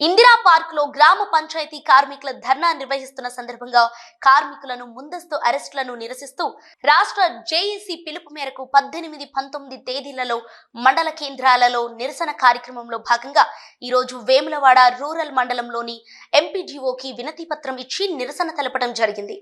ఇందిరా పార్క్లో గ్రామ పంచాయతీ కార్మికుల ధర్నా నిర్వహిస్తున్న సందర్భంగా కార్మికులను ముందస్తు అరెస్టులను నిరసిస్తూ రాష్ట్ర జేఏసీ పిలుపు మేరకు పద్దెనిమిది పంతొమ్మిది తేదీలలో మండల కేంద్రాలలో నిరసన కార్యక్రమంలో భాగంగా ఈరోజు వేములవాడ రూరల్ మండలంలోని ఎంపీడీఓకి వినతి పత్రం ఇచ్చి నిరసన తెలపడం జరిగింది.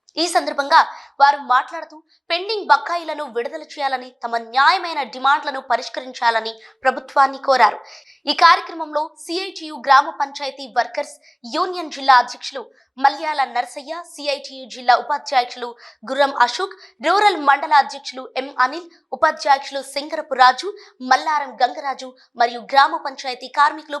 ఈ సందర్భంగా వారు మాట్లాడుతూ పెండింగ్ బకాయిలను విడుదల చేయాలని తమ న్యాయమైన డిమాండ్లను పరిష్కరించాలని ప్రభుత్వాన్ని కోరారు. ఈ కార్యక్రమంలో సిఐటియు గ్రామ పంచాయతీ వర్కర్స్ యూనియన్ జిల్లా అధ్యక్షులు మల్యాల నర్సయ్య సిఐటియు జిల్లా ఉపాధ్యక్షులు గుర్రం అశోక్ రూరల్ మండల అధ్యక్షులు ఎం అనిల్ ఉపాధ్యక్షులు సింగరపు రాజు మల్లారం గంగరాజు మరియు గ్రామ పంచాయతీ కార్మికులు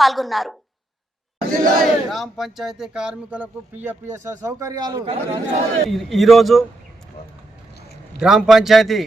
పాల్గొన్నారు. గ్రామ పంచాయతీ కార్మికులకు పిఎఫ్ఎస్ఆర్ సౌకర్యాలు. ఈ- ఈరోజు గ్రామ పంచాయతీ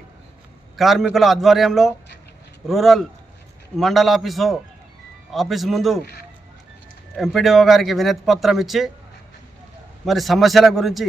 కార్మికుల ఆధ్వర్యంలో రూరల్ మండల ఆఫీసు ఆఫీస్ ముందు ఎంపీడీఓ గారికి వినతి పత్రం ఇచ్చి మరి సమస్యల గురించి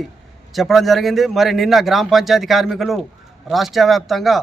చెప్పడం జరిగింది. మరి నిన్న గ్రామ పంచాయతీ కార్మికులు రాష్ట్ర వ్యాప్తంగా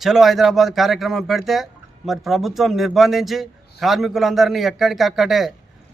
చలో హైదరాబాద్ కార్యక్రమం పెడితే మరి ప్రభుత్వం నిర్బంధించి కార్మికులందరినీ ఎక్కడికక్కడే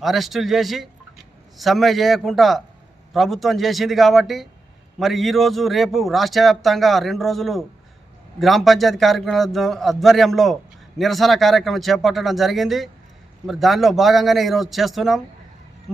అరెస్టులు చేసి సమ్మె చేయకుండా ప్రభుత్వం చేసింది కాబట్టి మరి ఈరోజు రేపు రాష్ట్ర వ్యాప్తంగా రెండు రోజులు గ్రామ పంచాయతీ కార్యక్రమాల ఆధ్వర్యంలో నిరసన కార్యక్రమం చేపట్టడం జరిగింది. మరి దానిలో భాగంగానే ఈరోజు చేస్తున్నాం.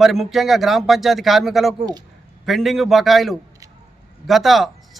మరి ముఖ్యంగా గ్రామ పంచాయతీ కార్మికులకు పెండింగ్ బకాయిలు గత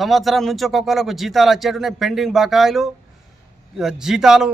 సంవత్సరం నుంచి ఒక్కొక్కరికి జీతాలు వచ్చేటున్నాయి పెండింగ్ బకాయిలు జీతాలు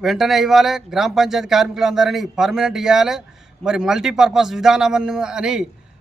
వెంటనే ఇవ్వాలి. గ్రామ పంచాయతీ కార్మికులందరినీ పర్మనెంట్ ఇవ్వాలి మరి మల్టీపర్పస్ విధానం అని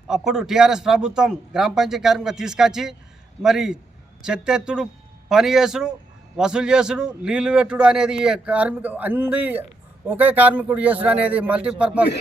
అప్పుడు టీఆర్ఎస్ ప్రభుత్వం గ్రామ పంచాయతీ కార్మికులు తీసుకొచ్చి మరి చెత్తెత్తుడు పని చేసుడు వసూలు చేసుడు నీళ్ళు పెట్టుడు అనేది కార్మిక అన్ని ఒకే కార్మికుడు చేసుడు అనేది మల్టీపర్పస్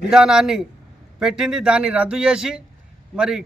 విధానాన్ని పెట్టింది. దాన్ని రద్దు చేసి మరి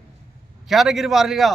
కేటగిరీ వారీగా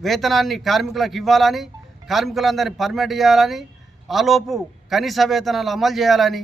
వేతనాన్ని కార్మికులకు ఇవ్వాలని కార్మికులందరినీ పర్మిట్ చేయాలని ఆలోపు కనీస వేతనాలు అమలు చేయాలని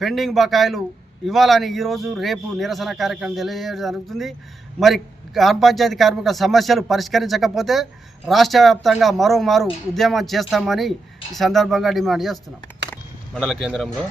పెండింగ్ బకాయిలు ఇవ్వాలని ఈరోజు రేపు నిరసన కార్యక్రమం తెలియజేయడం జరుగుతుంది. మరి గ్రామ పంచాయతీ కార్మికుల సమస్యలు పరిష్కరించకపోతే రాష్ట్ర వ్యాప్తంగా మరోమారు ఉద్యమం చేస్తామని ఈ సందర్భంగా డిమాండ్ చేస్తున్నాం. మండల కేంద్రంలో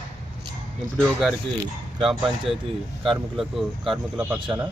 ఎంపీడీఓ గారికి గ్రామ పంచాయతీ కార్మికులకు కార్మికుల పక్షాన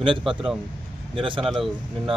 వినతి పత్రం నిరసనలు నిన్న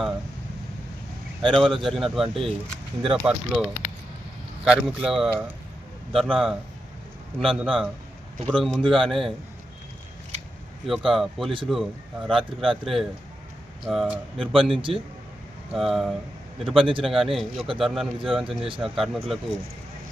హైదరాబాద్లో జరిగినటువంటి ఇందిరా పార్కులో కార్మికుల ధర్నా ఉన్నందున ఒకరోజు ముందుగానే ఈ యొక్క పోలీసులు రాత్రికి రాత్రే నిర్బంధించి నిర్బంధించిన కానీ ఈ యొక్క ధర్నాను విజయవంతం చేసిన కార్మికులకు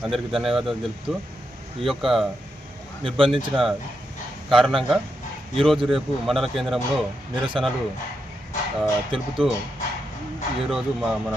అందరికీ ధన్యవాదాలు తెలుపుతూ ఈ యొక్క నిర్బంధించిన కారణంగా ఈరోజు రేపు మండల కేంద్రంలో నిరసనలు తెలుపుతూ ఈరోజు మా మన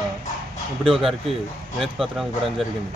ఎంపీడీఓ గారికి వినతి పత్రం ఇవ్వడం జరిగింది.